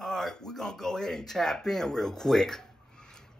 All right, we're going to go ahead and tap in real quick.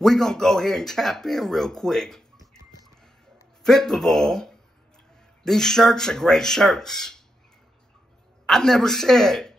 We're going to go ahead and tap in real quick. Fifth of all, these shirts are great shirts. I never said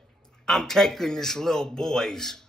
I'm taking this little boy's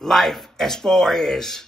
life as far as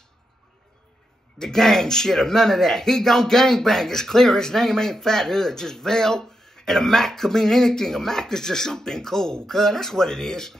the gang shit or none of that. He don't gang bang. It's clear his name ain't Fat Hood, just Vel. And a Mac could mean anything. A Mac is just something cool, cuz that's what it is.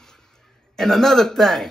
And another thing,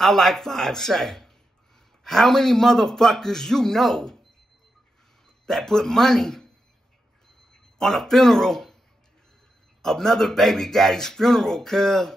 I like five say, how many motherfuckers you know that put money on a funeral, another baby daddy's funeral, cuz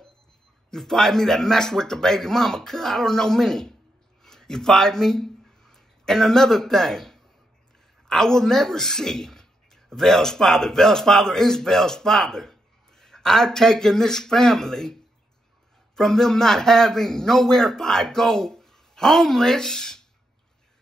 you find me that mess with the baby mama, cuz I don't know many. You find me? And another thing, I will never see Vel's father. Vel's father is Vel's father. I've taken this family from them not having nowhere if I go homeless,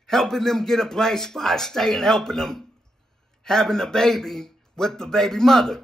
helping them get a place if I stay and helping them having a baby with the baby mother.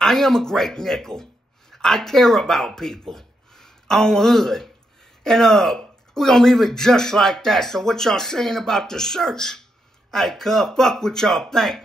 I am a great nickel. I care about people on hood. And uh, we're going to leave it just like that. So what y'all saying about the shirts? I cuz, fuck what y'all think.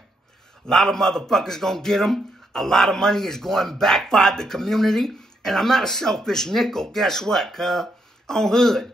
A lot of motherfuckers going to get them. A lot of money is going back by the community. And I'm not a selfish nickel. Guess what, cuz? On hood.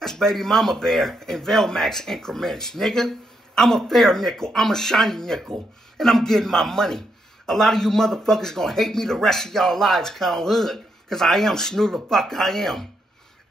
That's baby mama bear and Velmac's increments, nigga. I'm a fair nickel. I'm a shiny nickel. And I'm getting my money. A lot of you motherfuckers gonna hate me the rest of y'all lives, cuz hood. Because I am snoo the fuck I am.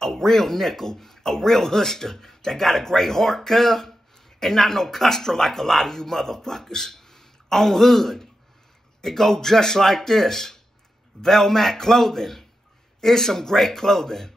A real nickel. A real huster that got a great heart, cuz. And not no custer like a lot of you motherfuckers. On hood. It go just like this. Velmac clothing. It's some great clothing.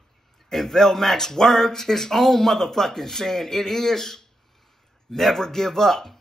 And Velmac's words, his own motherfucking saying it is, never give up.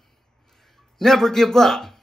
Never give up.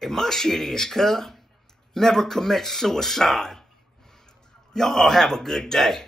And my shit is, cuz, never commit suicide. Y'all have a good day.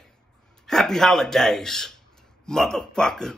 Happy holidays, motherfucker.